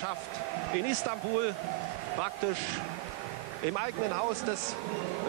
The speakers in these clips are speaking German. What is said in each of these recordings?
schafft in Istanbul praktisch im eigenen Haus des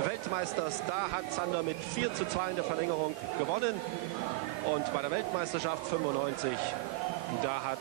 Weltmeisters. Da hat Zander mit 4 zu 2 in der Verlängerung gewonnen. Und bei der Weltmeisterschaft 95, da hat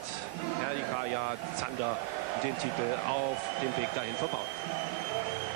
Herlikaya Zander den Titel auf dem Weg dahin verbaut.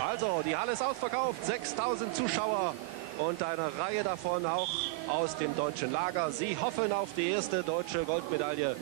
Also, die Halle ist ausverkauft, 6000 Zuschauer und eine Reihe davon auch aus dem deutschen Lager. Sie hoffen auf die erste deutsche Goldmedaille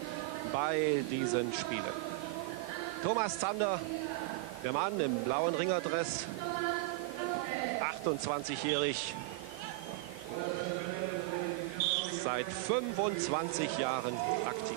bei diesen Spielen. Thomas Zander, der Mann im blauen Ringerdress, 28-jährig, seit 25 Jahren aktiv.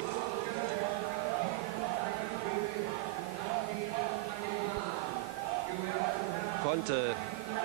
Konnte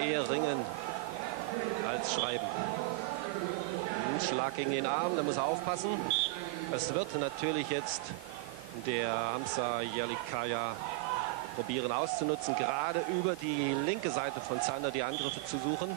eher ringen als schreiben. Ein Schlag gegen den Arm, da muss er aufpassen. Es wird natürlich jetzt der Hamza Jelikaya probieren auszunutzen, gerade über die linke Seite von Zander die Angriffe zu suchen.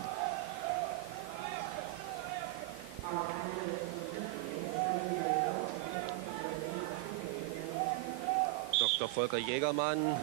Dr. Volker Jägermann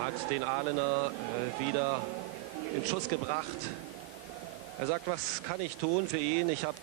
hat den Ahlener äh, wieder in Schuss gebracht. Er sagt, was kann ich tun für ihn? Ich habe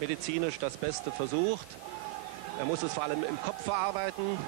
medizinisch das Beste versucht. Er muss es vor allem im Kopf verarbeiten.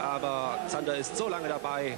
Aber Zander ist so lange dabei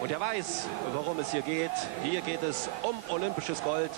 und er weiß, worum es hier geht. Hier geht es um olympisches Gold.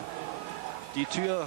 Die Tür,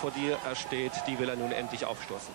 vor der er steht, die will er nun endlich aufstoßen.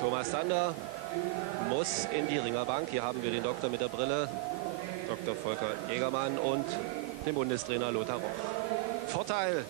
Thomas Sander muss in die Ringerbank. Hier haben wir den Doktor mit der Brille, Dr. Volker Jägermann und den Bundestrainer Lothar Roch. Vorteil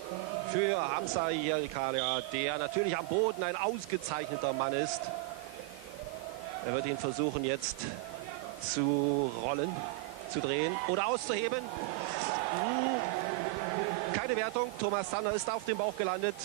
für Hamza Jelkalia, der natürlich am Boden ein ausgezeichneter Mann ist. Er wird ihn versuchen jetzt zu rollen, zu drehen oder auszuheben. Hm, keine Wertung. Thomas Sanner ist auf dem Bauch gelandet.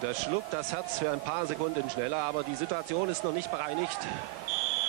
Das schluckt das Herz für ein paar Sekunden schneller, aber die Situation ist noch nicht bereinigt.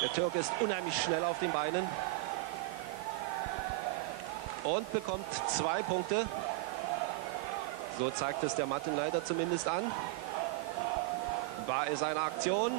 Der Türke ist unheimlich schnell auf den Beinen. Und bekommt zwei Punkte. So zeigt es der Mattenleiter zumindest an. War es eine Aktion?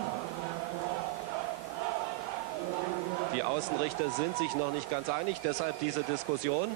Die Außenrichter sind sich noch nicht ganz einig, deshalb diese Diskussion.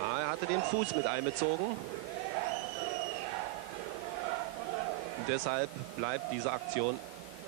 Ah, er hatte den Fuß mit einbezogen. Deshalb bleibt diese Aktion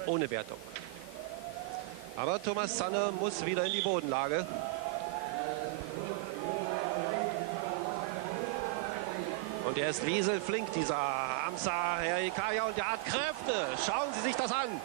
ohne Wertung. Aber Thomas Zanne muss wieder in die Bodenlage. Und er ist wieselflink, dieser Hamza Herikaya, und er hat Kräfte. Schauen Sie sich das an.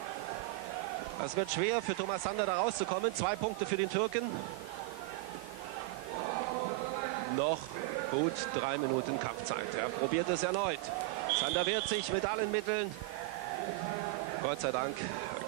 Es wird schwer für Thomas Sander da rauszukommen. Zwei Punkte für den Türken. Noch gut drei Minuten Kampfzeit. Er probiert es erneut. Sander wehrt sich mit allen Mitteln. Gott sei Dank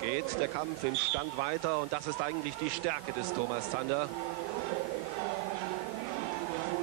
geht der Kampf im Stand weiter und das ist eigentlich die Stärke des Thomas Zander.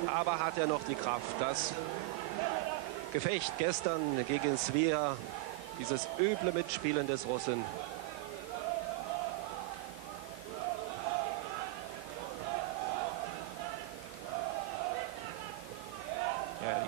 Aber hat er noch die Kraft? Das Gefecht gestern gegen Svea, dieses üble Mitspielen des Russen,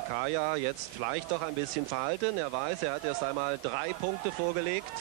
Kaya jetzt vielleicht doch ein bisschen verhalten. Er weiß, er hat erst einmal drei Punkte vorgelegt.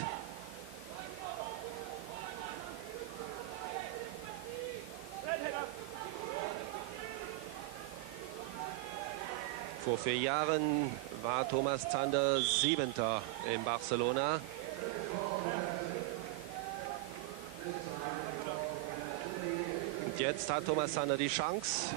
Vor vier Jahren war Thomas Zander Siebenter in Barcelona. Und jetzt hat Thomas Zander die Chance,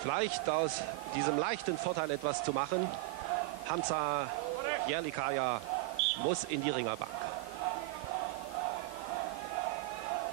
vielleicht aus diesem leichten Vorteil etwas zu machen. Hamza Jerlikaya muss in die Ringerbank.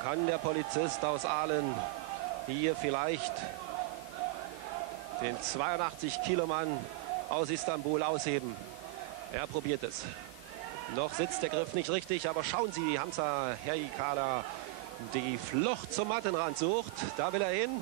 Kann der Polizist aus Aalen hier vielleicht den 82-Kilo-Mann aus Istanbul ausheben? Er probiert es. Noch sitzt der Griff nicht richtig, aber schauen Sie, Hamza Herikada die Flucht zum Mattenrand sucht. Da will er hin.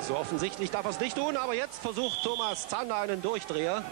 So offensichtlich darf er es nicht tun, aber jetzt versucht Thomas Zander einen Durchdreher.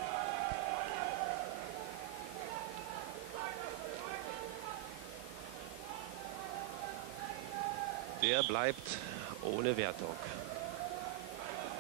Der bleibt ohne Wertung.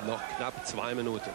Noch knapp zwei Minuten.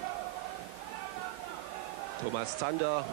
Thomas Zander,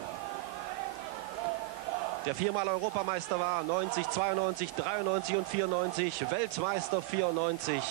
der viermal Europameister war, 90, 92, 93 und 94, Weltmeister 94.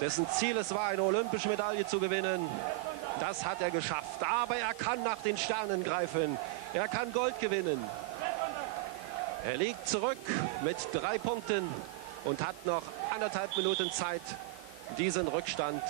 Dessen Ziel es war, eine olympische Medaille zu gewinnen. Das hat er geschafft. Aber er kann nach den Sternen greifen. Er kann Gold gewinnen. Er liegt zurück mit drei Punkten und hat noch anderthalb Minuten Zeit, diesen Rückstand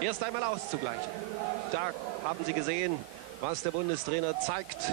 erst einmal auszugleichen. Da haben Sie gesehen, was der Bundestrainer zeigt.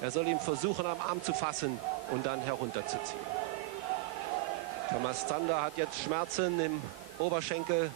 Er soll ihn versuchen, am Arm zu fassen und dann herunterzuziehen. Thomas Zander hat jetzt Schmerzen im Oberschenkel.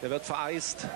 Er wird vereist.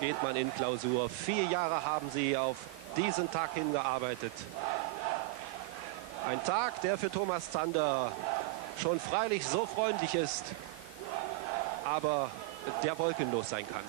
Geht man in Klausur. Vier Jahre haben sie auf diesen Tag hingearbeitet. Ein Tag, der für Thomas Zander schon freilich so freundlich ist, aber der wolkenlos sein kann.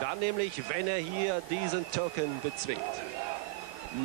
Dann nämlich, wenn er hier diesen Türken bezwingt.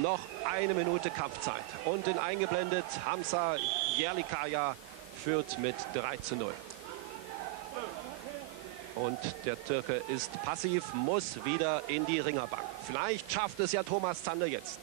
Noch eine Minute Kampfzeit. Unten eingeblendet, Hamza Yerlikaya führt mit 3 zu 0. Und der Türke ist passiv, muss wieder in die Ringerbank. Vielleicht schafft es ja Thomas Zander jetzt,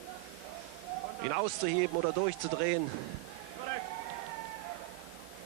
ihn auszuheben oder durchzudrehen.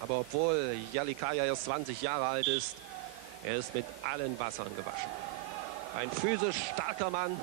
Aber obwohl Jalikaya erst 20 Jahre alt ist, er ist mit allen Wassern gewaschen. Ein physisch starker Mann.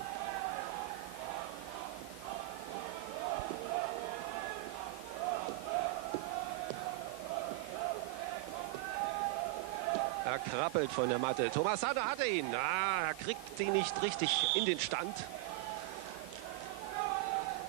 Krabbelt von der Matte. Thomas Hatter hatte ihn. Ah, er kriegt ihn nicht richtig in den Stand.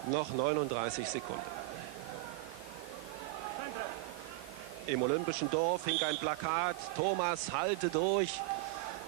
Noch 39 Sekunden. Im Olympischen Dorf hing ein Plakat. Thomas, halte durch.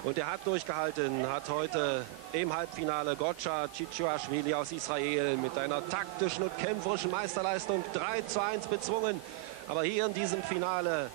Und er hat durchgehalten, hat heute im Halbfinale Gotcha Chichuashvili aus Israel mit einer taktischen und kämpferischen Meisterleistung 3 zu 1 bezwungen. Aber hier in diesem Finale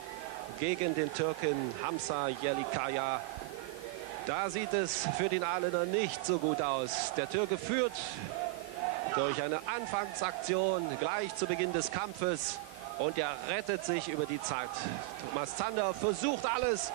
gegen den Türken Hamza Yelikaya, da sieht es für den Ahlener nicht so gut aus. Der Türke führt durch eine Anfangsaktion gleich zu Beginn des Kampfes und er rettet sich über die Zeit. Thomas Zander versucht alles,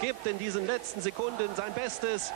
gibt in diesen letzten Sekunden sein Bestes.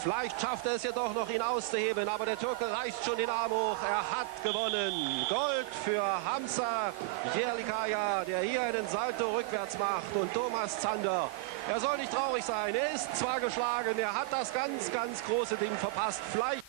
Vielleicht schafft er es ja doch noch, ihn auszuheben, aber der Türke reißt schon den Arm hoch. Er hat gewonnen. Gold für Hamza Yerlikaya, der hier einen Salto rückwärts macht. Und Thomas Zander, er soll nicht traurig sein. Er ist zwar geschlagen, er hat das ganz, ganz große Ding verpasst. Vielleicht